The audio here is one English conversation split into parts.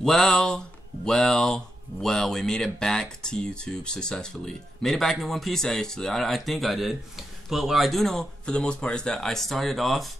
Well, well, well, we made it back to YouTube successfully. Made it back in one piece, actually. I, I think I did. But what I do know, for the most part, is that I started off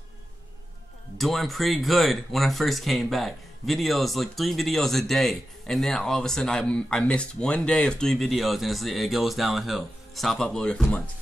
doing pretty good when I first came back. Videos, like three videos a day. And then all of a sudden, I, I missed one day of three videos, and it goes downhill. Stop uploading for months.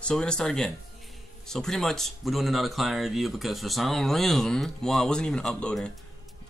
So we're going to start again. So pretty much, we're doing another client review because for some reason, well, I wasn't even uploading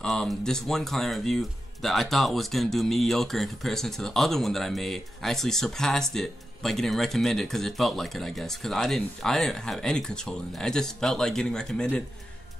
um, this one client review that I thought was gonna do mediocre in comparison to the other one that I made actually surpassed it by getting recommended because it felt like it I guess. Because I didn't I didn't have any control in that. I just felt like getting recommended.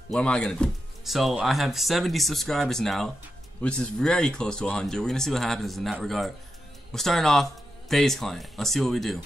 What am I gonna do? So I have 70 subscribers now which is very close to 100 we're gonna see what happens in that regard. We're starting off FaZe client. Let's see what we do.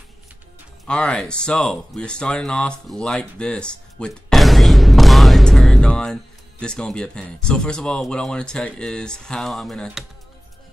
Alright so we're starting off like this with every mod turned on this gonna be a pain. So first of all, what I want to check is how I'm gonna.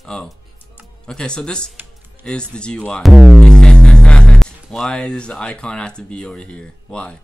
Oh, okay. So this is the GUI. Why does the icon have to be over here? Why?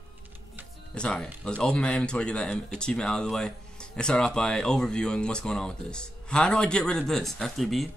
It's alright. Let's open my inventory, get that achievement out of the way, and start off by overviewing what's going on with this. How do I get rid of this? F3B?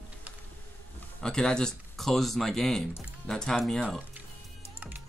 Okay, that just closes my game. That tabbed me out.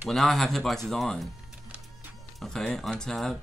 Well, now I have hitboxes on. Okay, untab.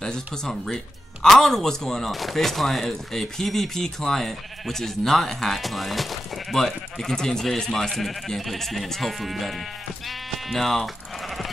That just puts on rate. I don't know what's going on. FaZe client is a PvP client, which is not hack client, but it contains various mods to make the gameplay experience hopefully better. Now,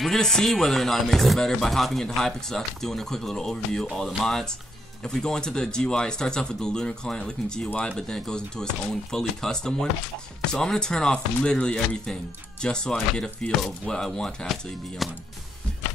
we're gonna see whether or not it makes it better by hopping into Hypixel after doing a quick little overview of all the mods. If we go into the GUI, it starts off with the Lunar client looking GUI, but then it goes into its own fully custom one. So I'm gonna turn off literally everything, just so I get a feel of what I want to actually be on.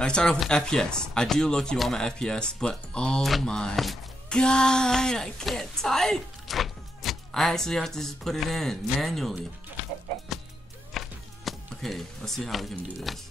I start off with FPS. I do you on my FPS, but oh my god, I can't type. I actually have to just put it in manually. Okay, let's see how we can do this.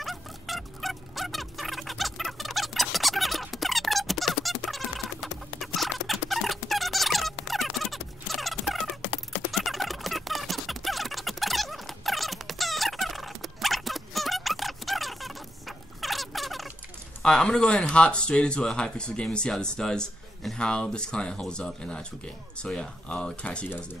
Alright, I'm gonna go ahead and hop straight into a Hypixel game and see how this does and how this client holds up in the actual game. So yeah, I'll catch you guys there.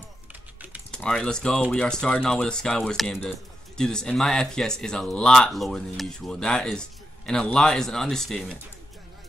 Alright, let's go. We are starting off with a Skywars game to do this. And my FPS is a lot lower than usual. That is, and a lot is an understatement.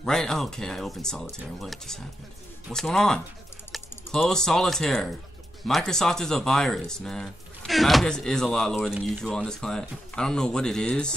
Right? Oh, okay, I opened Solitaire. What just happened? What's going on? Close Solitaire. Microsoft is a virus, man. My FPS is a lot lower than usual on this client. I don't know what it is.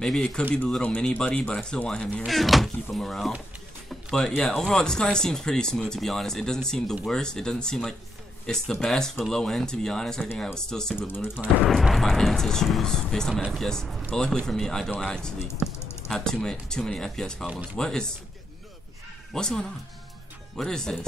Maybe it could be the little mini buddy, but I still want him here, so I'm gonna keep him around. But yeah, overall, this of seems pretty smooth, to be honest. It doesn't seem the worst. It doesn't seem like it's the best for low end, to be honest. I think I would still stick with Lunar client if I had to choose based on my FPS. But luckily for me, I don't actually have too many too many FPS problems. What is what's going on? What is this?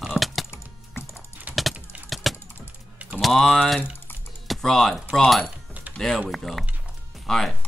Uh oh. Come on, fraud, fraud. There we go. All right. Uh-oh.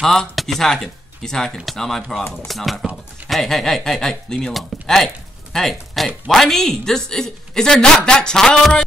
Huh? He's hacking. He's hacking. It's not my problem. It's not my problem. Hey, hey, hey, hey, hey. Leave me alone. Hey, hey, hey. Why me? This is, is there not that child right?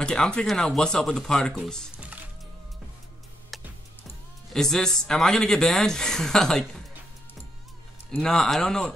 Okay, I'm figuring out what's up with the particles. Is this, am I gonna get banned? like, nah, I don't know.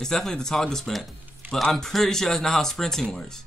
It's definitely the toggle sprint, but I'm pretty sure that's not how sprinting works.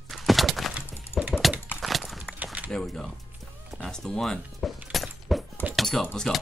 There we go. That's the one. Let's go. Let's go.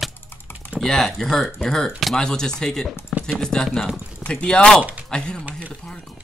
Yeah, you're hurt. You're hurt. Might as well just take it. Take this death now. Take the L. I hit him. I hit the particle.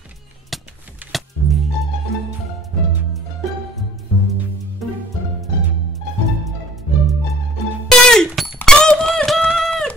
Oh my god!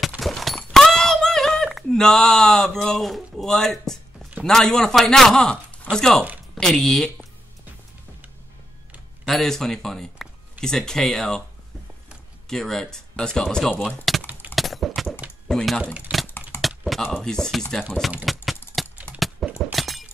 Oh my god! Nah, bro. What? Nah, you want to fight now, huh? Let's go. Idiot. That is funny funny. He said KL. Get wrecked. Let's go. Let's go, boy. You ain't nothing. Uh-oh. He's he's definitely something.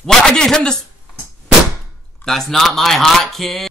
What? I gave him this... That's not my hot kid.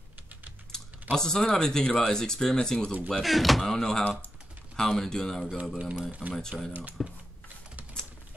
Also, something I've been thinking about is experimenting with a webcam. I don't know how how I'm gonna do in that regard, but I might I might try it out.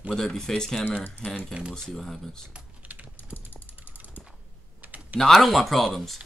Whether it be face cam or hand cam, we'll see what happens. Now I don't want problems.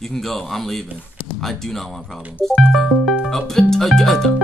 You can go. I'm leaving. I do not want problems. Okay. Oh, uh, uh,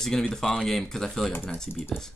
This is gonna be the following game because I feel like I can actually beat this.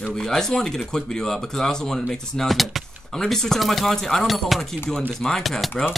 There we go. I just wanted to get a quick video out because I also wanted to make this announcement. I'm gonna be switching up my content. I don't know if I want to keep doing this Minecraft, bro.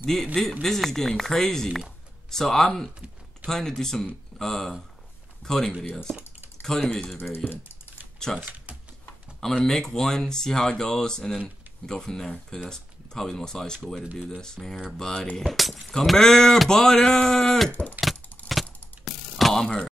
The, the, this is getting crazy. So I'm planning to do some uh, coding videos. Coding videos are very good. Trust. I'm gonna make one, see how it goes, and then go from there. Cause that's probably the most logical way to do this. Come here, buddy. Come here, buddy. Oh, I'm hurt.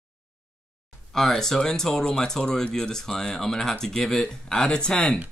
Alright, so in total, my total review of this client, I'm gonna have to give it out of 10.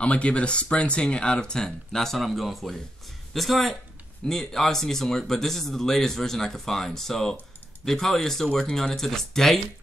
I'm gonna give it a sprinting out of 10. That's what I'm going for here. This client need, obviously needs some work, but this is the latest version I could find. So they probably are still working on it to this day,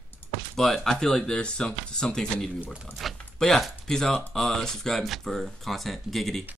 but I feel like there's some some things that need to be worked on. But yeah, peace out. Uh, subscribe for content. Giggity.